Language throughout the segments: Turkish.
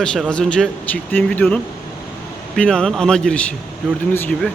arkadaşlar az önce çektiğim videonun binanın ana girişi. Gördüğünüz gibi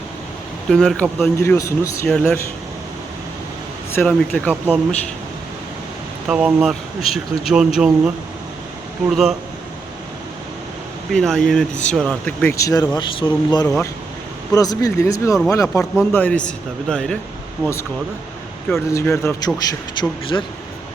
döner kapıdan giriyorsunuz. Yerler seramikle kaplanmış. Tavanlar ışıklı, conconlu. Burada bina yöneticisi var artık. Bekçiler var, sorumlular var. Burası bildiğiniz bir normal apartman dairesi tabi daire Moskova'da. Gördüğünüz gibi her taraf çok şık, çok güzel.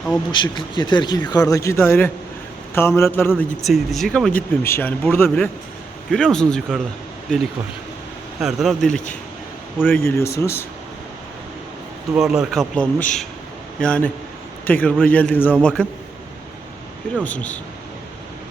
Ama bu şıklık yeter ki yukarıdaki daire tamiratlarda da gitseydi diyecek ama gitmemiş yani. Burada bile görüyor musunuz yukarıda? Delik var. Her taraf delik. Buraya geliyorsunuz. Duvarlar kaplanmış. Yani tekrar buraya geldiğiniz zaman bakın. Görüyor musunuz?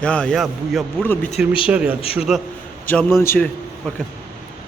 Ya ya bu ya burada bitirmişler yani. Şurada camdan içeri bakın.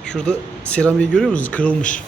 Şurada seramiği görüyor musunuz? Kırılmış.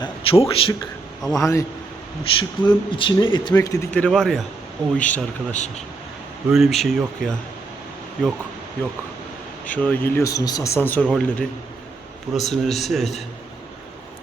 Ya çok şık ama hani bu şıklığın içine etmek dedikleri var ya o işte arkadaşlar. Böyle bir şey yok ya. Yok, yok. Şuraya geliyorsunuz asansör holleri. Burası neresi? Evet.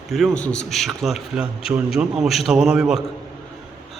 Görüyor musunuz? Işıklar falan. Con con ama şu tavana bir bak.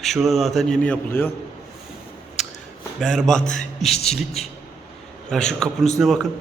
Şurada zaten yeni yapılıyor. Berbat işçilik. Ya şu kapının üstüne bakın.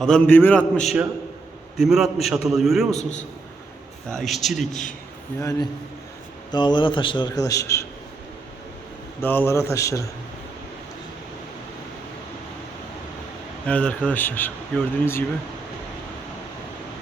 Adam demir atmış ya. Demir atmış hatıla görüyor musunuz? Ya işçilik. Yani dağlara taşlar arkadaşlar. Dağlara taşları. Evet arkadaşlar gördüğünüz gibi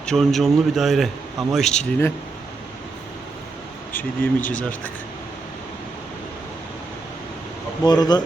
conconlu bir daire ama işçiliğine şey diyemeyeceğiz artık. Bu arada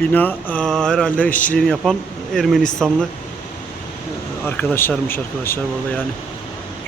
bina aa, herhalde işçiliğini yapan Ermenistanlı e, arkadaşlarmış arkadaşlar burada yani.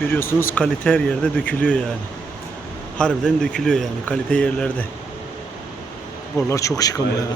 Görüyorsunuz kalite her yerde dökülüyor yani. Harbiden dökülüyor yani kalite yerlerde. Buralar çok şık ama ya.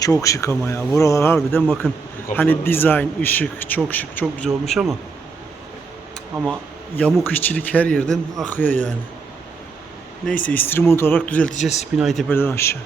Çok şık ama ya. Buralar harbiden bakın. Hani dizayn, ışık çok şık, çok güzel olmuş ama ama yamuk işçilik her yerden akıyor yani. Neyse istirimont olarak düzelteceğiz binayı tepeden aşağı.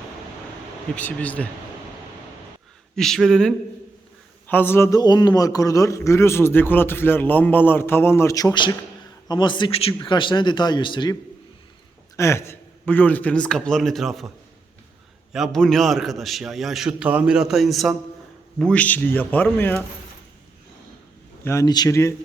Hepsi bizde. İşverenin hazırladığı 10 numara koridor. Görüyorsunuz dekoratifler, lambalar, tavanlar çok şık. Ama size küçük birkaç tane detay göstereyim. Evet. Bu gördükleriniz kapıların etrafı. Ya bu ne arkadaş ya? Ya şu tamirata insan bu işçiliği yapar mı ya? Yani içeriye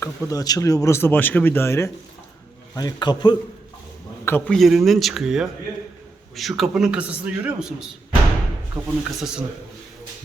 kapı da açılıyor. Burası da başka bir daire. Hani kapı kapı yerinden çıkıyor ya. Şu kapının kasasını görüyor musunuz? Kapının kasasını.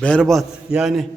Berbat. Yani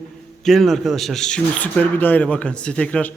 gelin arkadaşlar. Şimdi süper bir daire bakın. Size tekrar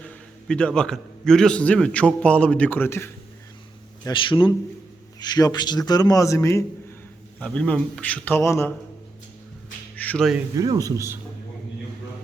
bir daha bakın. Görüyorsunuz değil mi? Çok pahalı bir dekoratif. Ya şunun şu yapıştırdıkları malzemeyi ya bilmem şu tavana şurayı görüyor musunuz?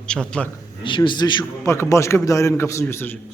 Çatlak. Şimdi size şu bakın başka bir dairenin kapısını göstereceğim.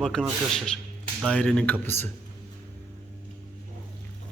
Bakın arkadaşlar. Dairenin kapısı.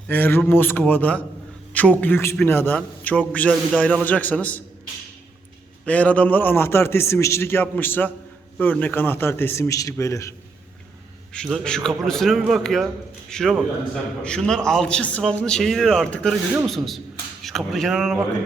Eğer Moskova'da çok lüks binadan çok güzel bir daire alacaksanız eğer adamlar anahtar teslim işçilik yapmışsa örnek anahtar teslim işçilik beyler. Şurada, şu kapının üstüne bir bak ya. Şuraya bak. Şunlar alçı sıvalının şeyleri artıkları görüyor musunuz? Şu kapının kenarına bakın.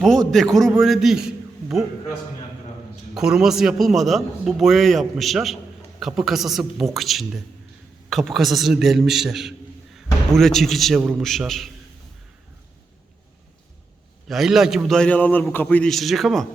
Bu dekoru böyle değil. Bu koruması yapılmadan bu boyayı yapmışlar. Kapı kasası bok içinde. Kapı kasasını delmişler. Buraya çekiçle vurmuşlar. Ya illa ki bu daire alanlar bu kapıyı değiştirecek ama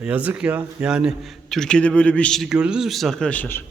ya yazık ya. Yani Türkiye'de böyle bir işçilik gördünüz mü siz arkadaşlar?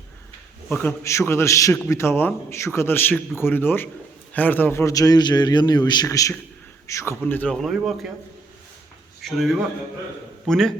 Bakın şu kadar şık bir tavan, şu kadar şık bir koridor. Her taraflar cayır cayır yanıyor, ışık ışık. Şu kapının etrafına bir bak ya. Şuraya bir bak. Bu ne?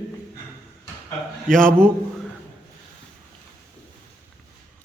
Ya bu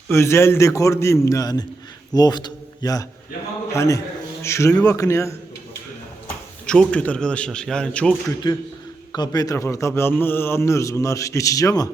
özel dekor diyeyim yani. Loft. Ya hani şuraya bir bakın ya. Çok kötü arkadaşlar. Yani çok kötü. Kapı etrafları tabii anlıyoruz bunlar geçici ama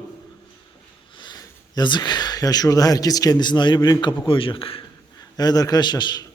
yazık. Ya şurada herkes kendisine ayrı bir renk kapı koyacak. Evet arkadaşlar.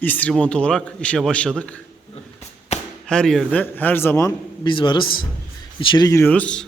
İstrimont olarak işe başladık. Her yerde, her zaman biz varız. İçeri giriyoruz.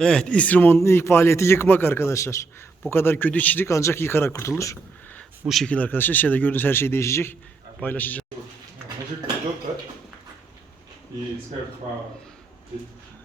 Evet, İstrimont'un ilk faaliyeti yıkmak arkadaşlar. Bu kadar kötü çizik ancak yıkarak kurtulur. Bu şekilde arkadaşlar. Şeyde gördüğünüz her şey değişecek. Paylaşacağım.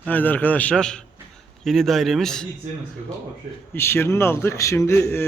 Evet arkadaşlar. Yeni dairemiz. İş yerini aldık. Şimdi e,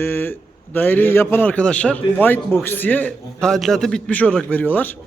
daireyi yapan arkadaşlar white box diye tadilatı bitmiş olarak veriyorlar.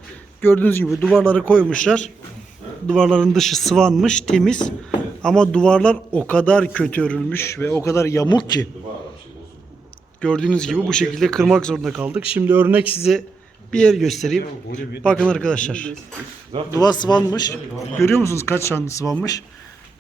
Gördüğünüz gibi duvarları koymuşlar. Duvarların dışı sıvanmış, temiz. Ama duvarlar o kadar kötü örülmüş ve o kadar yamuk ki. Gördüğünüz gibi bu şekilde kırmak zorunda kaldık. Şimdi örnek size bir yer göstereyim. Bakın arkadaşlar. Duvar sıvanmış. Görüyor musunuz kaç tane sıvanmış?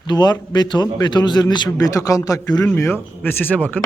Duvar beton. Beton üzerinde hiçbir beton kontak görünmüyor. Ve sese bakın.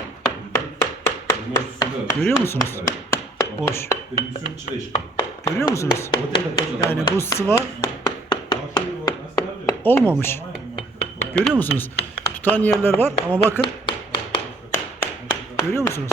Görüyor musunuz? Boş. Görüyor musunuz? Yani bu sıva olmamış. Görüyor musunuz? Tutan yerler var ama bakın. Görüyor musunuz?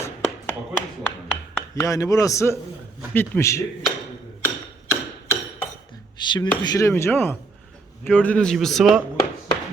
Yani burası bitmiş. Şimdi düşüremeyeceğim ama gördüğünüz gibi sıva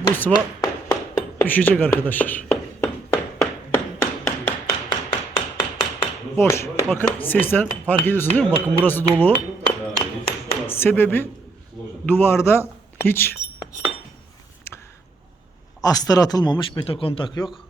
bu sıva düşecek arkadaşlar. Boş. Bakın sesten fark ediyorsunuz değil mi? Bakın burası dolu. Sebebi duvarda hiç astar atılmamış. Beton kontak yok.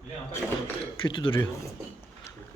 Kötü duruyor.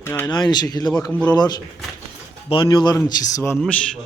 Yani aynı şekilde bakın buralar banyoların içi sıvanmış.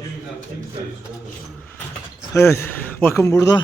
Evet. Bakın burada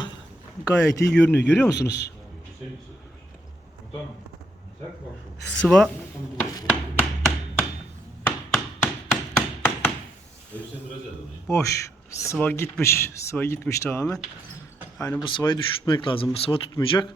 gayet iyi görünüyor. Görüyor musunuz? Sıva boş. Sıva gitmiş. Sıva gitmiş tamamen. Yani bu sıvayı düşürtmek lazım. Bu sıva tutmayacak.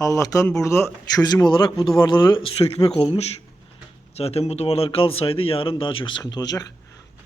Allah'tan burada çözüm olarak bu duvarları sökmek olmuş. Zaten bu duvarlar kalsaydı yarın daha çok sıkıntı olacak.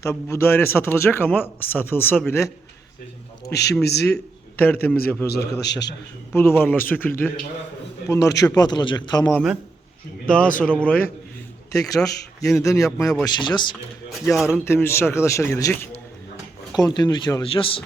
Tabi bu daire satılacak ama satılsa bile işimizi tertemiz yapıyoruz arkadaşlar. Bu duvarlar söküldü. Bunlar çöpe atılacak tamamen. Daha sonra burayı tekrar yeniden yapmaya başlayacağız. Yarın temizlikçi arkadaşlar gelecek. Konteyner kiralayacağız.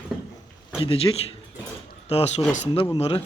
Gidecek. Daha sonrasında bunları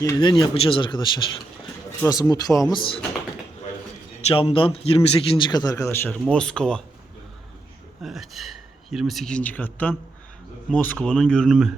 yeniden yapacağız arkadaşlar. Burası mutfağımız. Camdan 28. kat arkadaşlar. Moskova. Evet. 28. kattan Moskova'nın görünümü.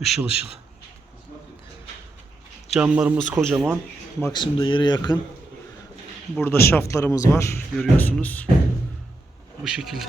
Işıl ışıl. Camlarımız kocaman. Maksimumda yere yakın. Burada şaftlarımız var. Görüyorsunuz. Bu şekilde.